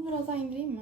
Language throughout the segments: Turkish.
Bunu biraz daha indireyim mi?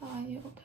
Daha iyi oldu.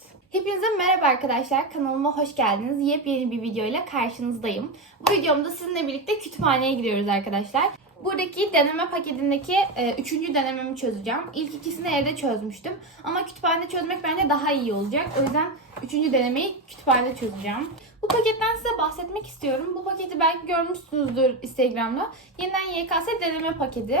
Hepinize merhaba arkadaşlar. Kanalıma hoş geldiniz. Yepyeni bir video ile karşınızdayım. Bu videomda sizinle birlikte kütüphaneye gidiyoruz arkadaşlar. Buradaki deneme paketindeki e, üçüncü denememi çözeceğim. İlk ikisini evde çözmüştüm. Ama kütüphanede çözmek bence daha iyi olacak. O yüzden üçüncü denemeyi kütüphanede çözeceğim. Bu paketten size bahsetmek istiyorum. Bu paketi belki görmüşsünüzdür Instagram'da. Yeniden YKS deneme paketi.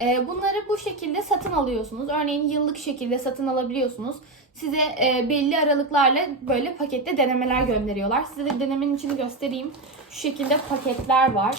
E, bunları bu şekilde satın alıyorsunuz. Örneğin yıllık şekilde satın alabiliyorsunuz. Size e, belli aralıklarla böyle pakette denemeler gönderiyorlar. Size de denemenin içini göstereyim. Şu şekilde paketler var.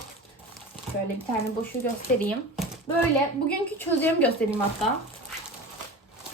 Şöyle bir tane boşu göstereyim. Böyle bugünkü çözümü göstereyim hatta.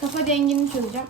Kafa dengini çözeceğim.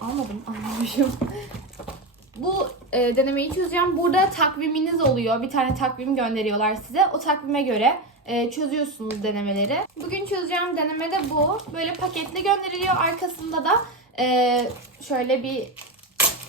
Almadım, almamışım. Bu e, denemeyi çözeceğim. Burada takviminiz oluyor. Bir tane takvim gönderiyorlar size. O takvime göre e, çözüyorsunuz denemeleri. Bugün çözeceğim deneme de bu. Böyle paketle gönderiliyor. Arkasında da e, şöyle bir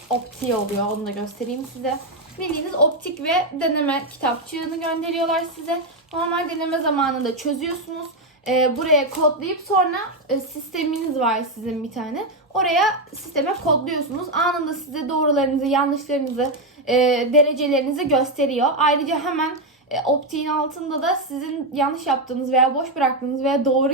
optiği oluyor. Onu da göstereyim size. Bildiğiniz optik ve deneme kitapçığını gönderiyorlar size. Normal deneme zamanında çözüyorsunuz. Ee, buraya kodlayıp sonra e, sisteminiz var sizin bir tane. Oraya sisteme kodluyorsunuz. Anında size doğrularınızı, yanlışlarınızı, e, derecelerinizi gösteriyor. Ayrıca hemen e, optiğin altında da sizin yanlış yaptığınız veya boş bıraktığınız veya doğru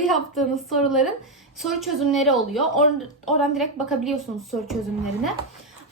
yaptığınız soruların soru çözümleri oluyor. Or- oradan direkt bakabiliyorsunuz soru çözümlerine.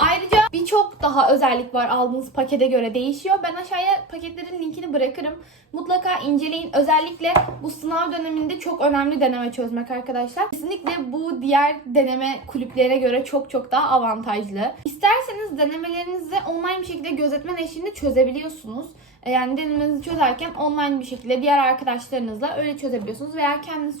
Ayrıca birçok daha özellik var aldığınız pakete göre değişiyor. Ben aşağıya paketlerin linkini bırakırım. Mutlaka inceleyin. Özellikle bu sınav döneminde çok önemli deneme çözmek arkadaşlar. Kesinlikle bu diğer deneme kulüplerine göre çok çok daha avantajlı. İsterseniz denemelerinizi online bir şekilde gözetmen eşliğinde çözebiliyorsunuz. Yani denemenizi çözerken online bir şekilde diğer arkadaşlarınızla öyle çözebiliyorsunuz veya kendiniz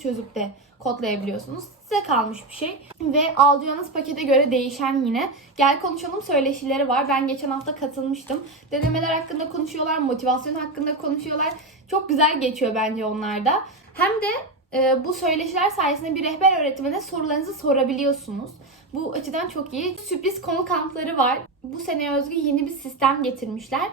çözüp de kodlayabiliyorsunuz. Size kalmış bir şey. Ve alacağınız pakete göre değişen yine. Gel konuşalım söyleşileri var. Ben geçen hafta katılmıştım. Denemeler hakkında konuşuyorlar, motivasyon hakkında konuşuyorlar. Çok güzel geçiyor bence onlarda. Hem de e, bu söyleşiler sayesinde bir rehber öğretmene sorularınızı sorabiliyorsunuz. Bu açıdan çok iyi. Sürpriz konu kampları var. Bu sene özgü yeni bir sistem getirmişler.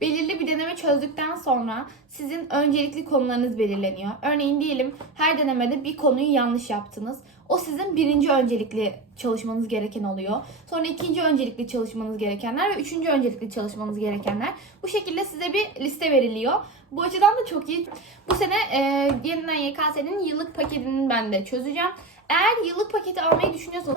Belirli bir deneme çözdükten sonra sizin öncelikli konularınız belirleniyor. Örneğin diyelim her denemede bir konuyu yanlış yaptınız. O sizin birinci öncelikli çalışmanız gereken oluyor. Sonra ikinci öncelikli çalışmanız gerekenler ve üçüncü öncelikli çalışmanız gerekenler. Bu şekilde size bir liste veriliyor. Bu açıdan da çok iyi. Bu sene e, yeniden YKS'nin yıllık paketini ben de çözeceğim. Eğer yıllık paketi almayı düşünüyorsanız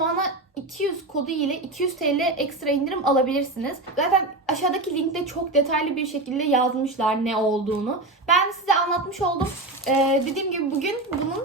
bana 200 kodu ile 200 TL ekstra indirim alabilirsiniz. Zaten aşağıdaki linkte çok detaylı bir şekilde yazmışlar ne olduğunu. Ben size anlatmış oldum. Ee, dediğim gibi bugün bunun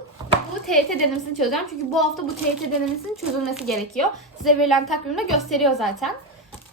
bu TYT denemesini çözeceğim. Çünkü bu hafta bu TYT denemesinin çözülmesi gerekiyor. Size verilen takvimde gösteriyor zaten.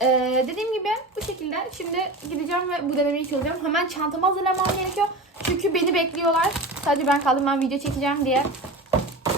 Ee, dediğim gibi bu şekilde şimdi gideceğim ve bu denemeyi çözeceğim. Hemen çantamı hazırlamam gerekiyor. Çünkü beni bekliyorlar. Sadece ben kaldım ben video çekeceğim diye.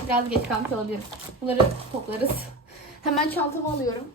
Biraz geç kalmış olabilirim. Bunları toplarız. Hemen çantamı alıyorum.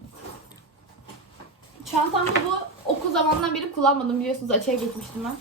Çantamı bu okul zamanından beri kullanmadım biliyorsunuz açığa geçmiştim ben.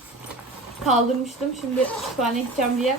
Kaldırmıştım. Şimdi kütüphaneye gideceğim diye.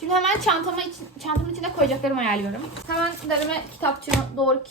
Şimdi hemen çantama için, çantamın içine koyacaklarımı ayarlıyorum. Hemen derime kitapçığımı, doğru mi?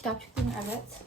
Evet.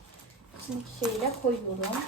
İçindeki şeyle koyuyorum.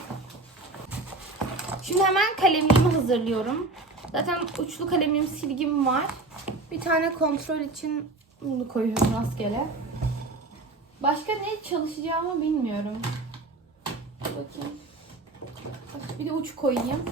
Şimdi hemen kalemliğimi hazırlıyorum. Zaten uçlu kalemim, silgim var. Bir tane kontrol için bunu koyuyorum rastgele. Başka ne çalışacağımı bilmiyorum. Bakayım. Bak, Bir de uç koyayım.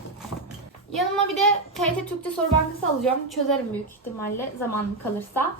Yanıma bir de TRT Türkçe Soru Bankası alacağım. Çözerim büyük ihtimalle zamanım kalırsa.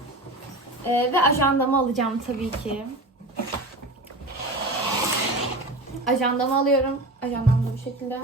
Ee, ve ajandamı alacağım tabii ki. Ajandamı alıyorum. Ajandam da bu şekilde.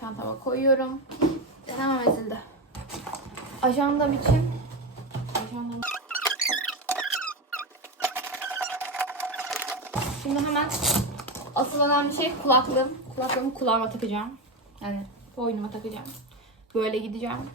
Çantama koyuyorum. Denemem ezildi. Ajandam için ajandam. Şimdi hemen asıl bir şey kulaklığım. Kulaklığımı kulağıma takacağım. Yani boynuma takacağım. Böyle gideceğim.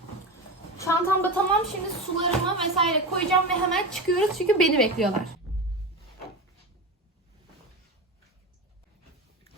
Çantamda tamam. Şimdi sularımı vesaire koyacağım ve hemen çıkıyoruz çünkü beni bekliyorlar.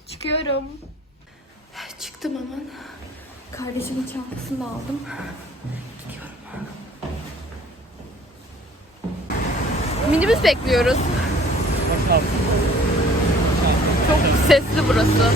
Çıkıyorum. Çıktım hemen. Kardeşimin çantasını da aldım. Minibüs bekliyoruz. Çok sesli burası.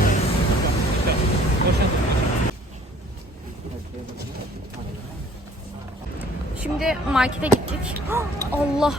Şimdi markete gittik. Allah!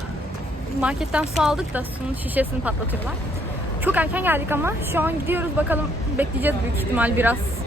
Marketten su aldık da suyun şişesini patlatıyorlar. Çok erken geldik ama şu an gidiyoruz bakalım bekleyeceğiz büyük ihtimal biraz.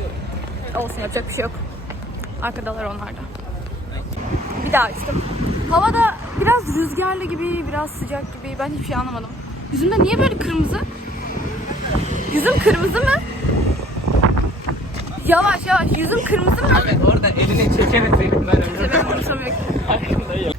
Olsun yapacak bir şey yok. Arkadalar onlar da. Bir daha açtım. Hava da biraz rüzgarlı gibi, biraz sıcak gibi. Ben hiçbir şey anlamadım. Yüzümde niye böyle kırmızı? Yüzüm kırmızı mı? Yavaş yavaş. Yüzüm kırmızı mı? Evet orada elini çekemeseydim ben öyle. Ben konuşamıyorum. Farkındayım.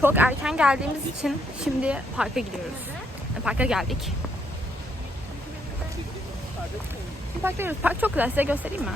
Çok erken geldiğimiz için şimdi parka gidiyoruz. Parka geldik. Şimdi parkta gidiyoruz. Park çok güzel. Size göstereyim mi?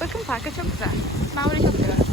Bakın parka çok güzel. Ben burayı çok seviyorum.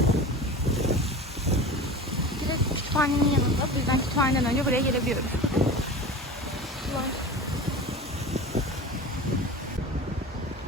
Direkt kütüphanenin yanında. Bu yüzden kütüphaneden önce buraya gelebiliyoruz.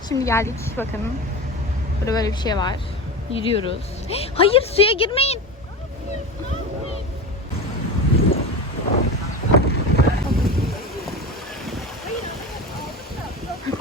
Şimdi geldik bakın. Burada böyle bir şey var. Yürüyoruz. Hayır suya girmeyin.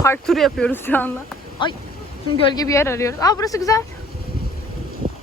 Park turu yapıyoruz şu anda. Ay şimdi gölge bir yer arıyoruz. Aa burası güzel.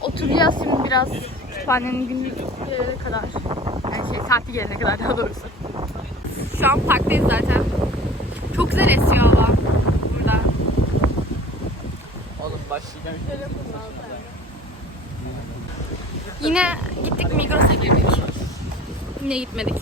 Oturacağız şimdi biraz kütüphanenin günlük gelene kadar. Yani şey saati gelene kadar daha doğrusu. Şu an parktayız zaten. Çok güzel esiyor hava burada. Oğlum başlayacağım. Yine gittik Migros'a girdik. Yine gitmedik.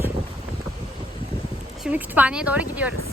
Şimdi kütüphaneye doğru gidiyoruz.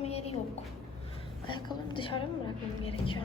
Ayakkabı koyma yeri yok. Ayakkabılarımı dışarıda mı bırakmam gerekiyor?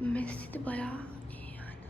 Mescidi bayağı iyi yani.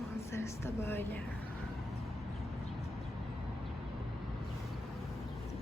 Manzarası da böyle.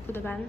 Bu da ben.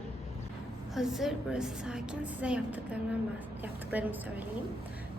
Hazır burası sakin size yaptıklarımdan bahs- yaptıklarımı söyleyeyim.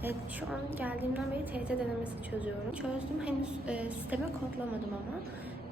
Evet, şu an geldiğimden beri TYT denemesi çözüyorum. Çözdüm henüz e, sisteme kodlamadım ama.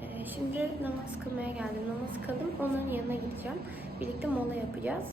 E, şimdi namaz kılmaya geldim. Namaz kıldım onların yanına gideceğim. Birlikte mola yapacağız.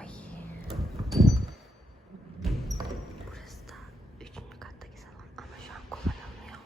Ay. Burası da üçüncü kattaki salon ama şu an kullanılmıyor.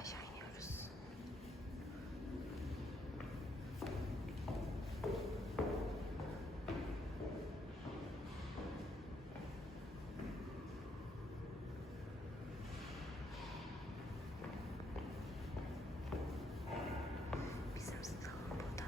Aşağı iniyoruz. Bizim salon burada.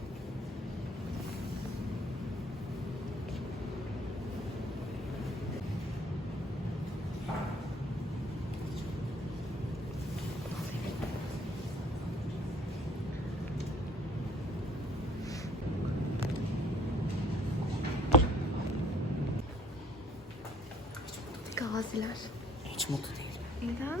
Gaziler. Hiç mutlu değilim. Neden?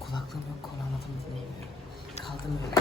Kulaklığım yok, kulağımadım dinleyemiyorum. Kaldım öyle.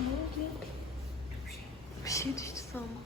Ne oldu? Bir şey düştü sanma.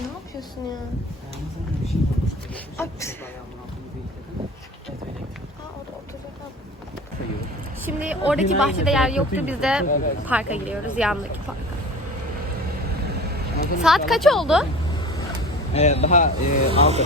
Ne yapıyorsun ya? Bir şey. Ay, Ayağımın altını bekledim. Evet öyle. Aa, o da oturacak abi. Sayıyor. Şimdi oradaki bahçede yer yoktu. Biz de parka giriyoruz. Yandaki parka. Saat kaç oldu? Ee, daha e, altı.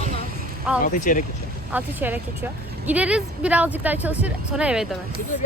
Altı. Altı çeyrek geçiyor. Altı çeyrek geçiyor. Gideriz birazcık daha çalışır sonra eve döneriz. Kesme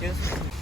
kesme.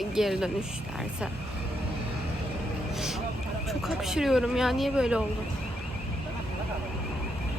Geri dönüş derse. Çok hapşırıyorum ya. Niye böyle oldu?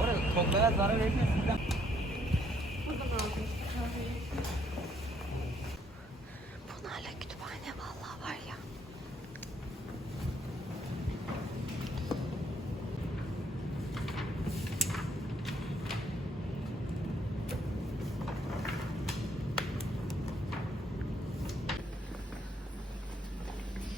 Orada toklaya zarar vermiyorsun.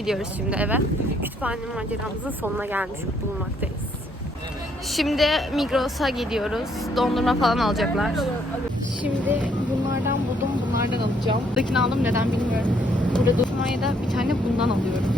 Gidiyoruz şimdi eve. Kütüphane maceramızın sonuna gelmiş bulunmaktayız. Şimdi Migros'a gidiyoruz. Dondurma falan alacaklar. Şimdi bunlardan buldum, bunlardan alacağım. Buradakini aldım, neden bilmiyorum. Burada Dosmanya'da bir tane bundan alıyorum.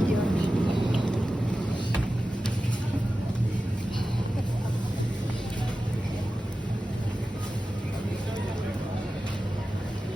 Gidiyorum şimdi.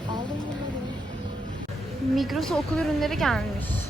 Aldım bunları. Migros'a okul ürünleri gelmiş.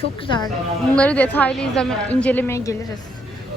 Çok güzel. Bunları detaylı izleme, incelemeye geliriz.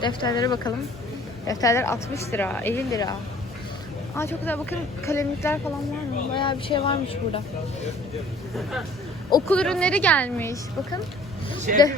Defterlere bakalım. Defterler 60 lira, 50 lira. Aa çok güzel. Bakın kalemlikler falan var mı? Bayağı bir şey varmış burada. Okul ürünleri gelmiş. Bakın. Şey De-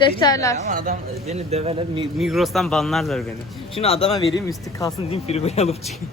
defterler. Ama adam beni döverler. Mi- Migros'tan banlarlar beni. Şunu adama vereyim üstü kalsın diyeyim frigoya alıp çıkayım.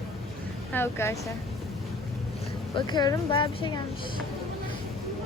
Ha bu karşı. Bakıyorum bayağı bir şey gelmiş.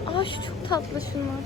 Aa şu çok tatlı şunlar.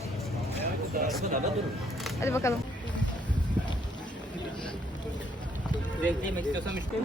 Hadi bakalım.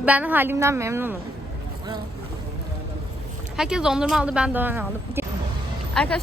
Ben halimden memnunum. Herkes dondurma aldı, ben donat aldım. Arkadaş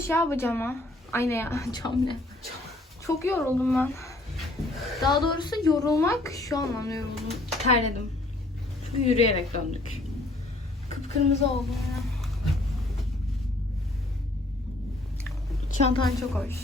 Ne olmuş ya bu cama? Ay ne ya? Cam ne? Çok yoruldum ben. Daha doğrusu yorulmak şu anlamda yoruldum. Terledim. Çünkü yürüyerek döndük. Kıpkırmızı oldum ya. Çantan çok hoş.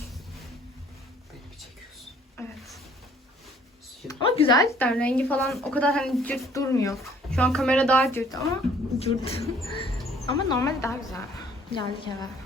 Beni bir çekiyorsun. Evet. Ama güzel cidden rengi falan o kadar hani cırt durmuyor. Şu an kamera daha cırt ama cırt. ama normalde daha güzel. Geldik eve.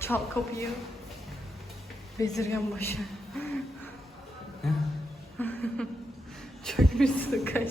Çal kapıyı. Bezirgen başı. Çökmüşsün kaç.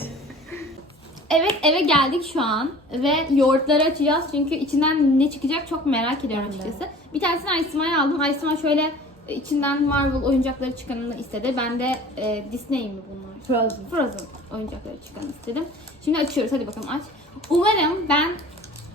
Evet eve geldik şu an ve yoğurtları açacağız çünkü içinden ne çıkacak çok merak ediyorum açıkçası. Bir tanesini Aysma'ya aldım. Aysma şöyle içinden Marvel oyuncakları çıkanını istedi. Ben de e, Disney mi bunlar? Frozen. Frozen oyuncakları çıkanı istedim. Şimdi açıyoruz. Hadi bakalım aç. Umarım ben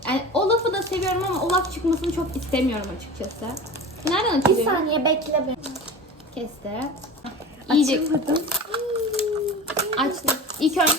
yani da seviyorum ama Olaf çıkmasını çok istemiyorum açıkçası. Nereden Bir açılıyor? saniye bekle beni. Kesti. İyice Açılmadı. açtım. İlk önce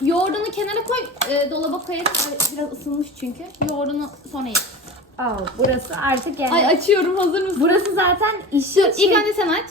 yoğurdunu kenara koy, e, dolaba koyarım. Ay, Biraz ısınmış çünkü. Yoğurdunu sonra ye. Aa, burası artık yani. Ay açıyorum. Hazır mısın? burası zaten işi Dur, ilk önce sen aç.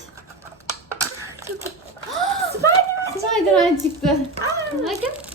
Spiderman çıktı. Bakın.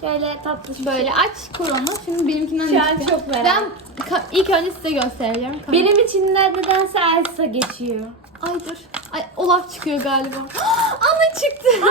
Şöyle tatlı şu Böyle aç koronu. Şimdi benimkinden Şu an çok merak Ben ka- ilk önce size göstereceğim. Benim içinden nedense Elsa geçiyor. Ay dur. Ay Olaf çıkıyor galiba. Anna çıktı.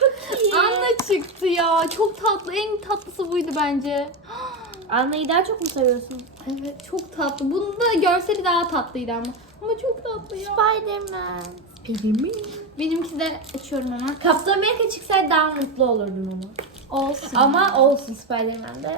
Çok iyi. Anna çıktı ya. Çok tatlı. En tatlısı buydu bence. Anna'yı daha çok mu seviyorsun? Evet çok tatlı. Bunun da görseli daha tatlıydı ama. Ama çok tatlı ya. Spiderman. Spiderman. Benimki de açıyorum hemen. Kaptan Amerika çıksaydı daha mutlu olurdum ama. Olsun. Ama olsun Spiderman de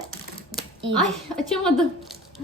iyi. Ay açamadım.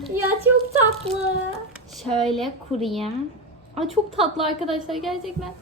ya çok tatlı. Şöyle kurayım. Ay çok tatlı arkadaşlar gerçekten.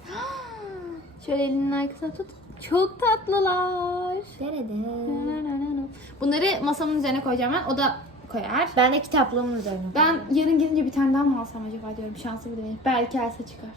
Şöyle elinin arkasına tut. Çok tatlılar. Nerede? Bunları masamın üzerine koyacağım ben. O da koyar. Ben de kitaplığımın üzerine. Ben yarın gidince bir tane daha mı alsam acaba diyorum. Şansı bir deneyim. Belki Elsa çıkar.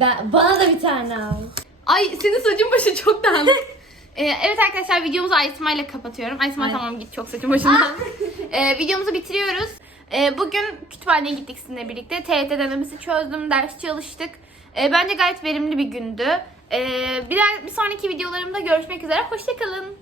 Ben, bana da bir tane al. Ay senin saçın başı çok dağınık. Ee, evet arkadaşlar videomuzu Aysma ile kapatıyorum. Aysma Ay. tamam git çok saçın başından. Ee, videomuzu bitiriyoruz. Ee, bugün kütüphaneye gittik sizinle birlikte. TYT denemesi çözdüm, ders çalıştık. Ee, bence gayet verimli bir gündü. Ee, bir, bir sonraki videolarımda görüşmek üzere. Hoşçakalın.